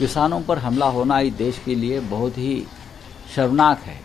किसानों पर हमला होना इस देश के लिए बहुत ही शर्मनाक है।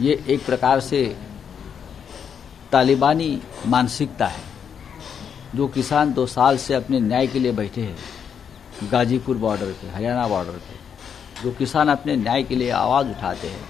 ये एक प्रकार से तालिबानी मानसिकता है, जो किसान दो साल से अपने न्याय के लिए बैठे हैं, गाजीपुर बॉर्डर पे हरियाणा बॉर्डर पे जो किसान अपने न्याय के लिए आवाज़ उठाते हैं।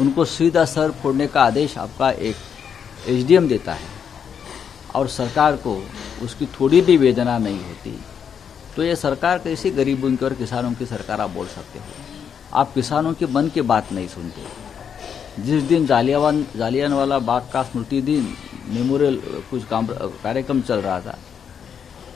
उनको सीधा सर फोड़ने का आदेश आपका एक एसडीएम देता है, और सरकार को उसकी थोड़ी भी वेदना नहीं होती। तो ये सरकार कैसी गरीबों की और किसानों की सरकार आप बोल सकते हो। आप किसानों के मन की बात नहीं सुनते। जिस दिन जालियावान, जालियान वाला बाग का स्मृति दिन, मेमोरियल कुछ कार्यक्रम चल रहा था,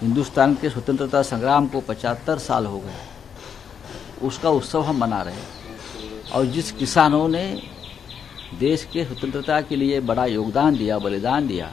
हिंदुस्तान के स्वतंत्रता संग्राम को पचहत्तर साल हो गए। उसका उत्सव हम मना रहे हैं। और जिस किसानों ने देश के स्वतंत्रता के लिए बड़ा योगदान दिया, बलिदान दिया